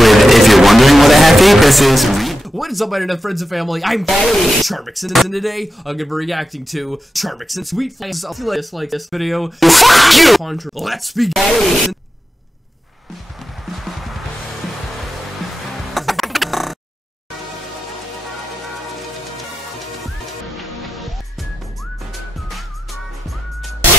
If You're Wondering What a Happy, this is What is up, my internet friends and family? I'm Charmx, and today I'm gonna be reacting to Charmx and Sweet Flames. I'll like this video, Fuck you! let's begin.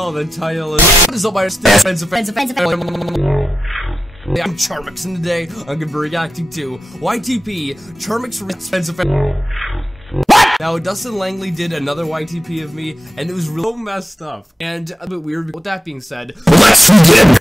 Oh, the title is What is up, my friends and friends and family? I'm Charmx, and today I'm gonna be reacting to YTP Charmx Expensive. What? Now Dustin Langley did another YTP of me, and it was real messed up and a bit weird. With that being said, Let's begin!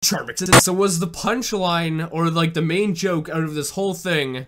Charmx. So was the punchline or like the main joke out of this whole thing?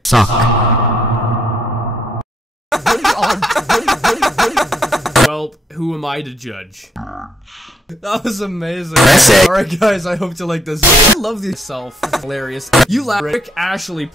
Well, who am I to judge? That was amazing. Press. Alright guys, I hope you like this. I love yourself. Hilarious. You laugh Rick Astley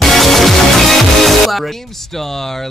Star.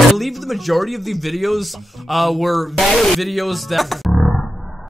I believe the majority of the videos uh, were videos that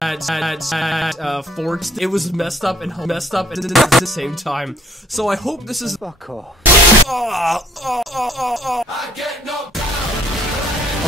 at, at, at uh, forced. It was messed up and messed up at the same time. So I hope this is. Fuck off.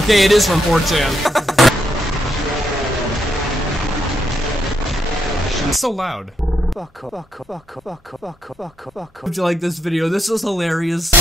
Okay, it is from 4chan. It's so loud. Would you like this video? This is hilarious.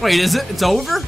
Wait, is it? It's over?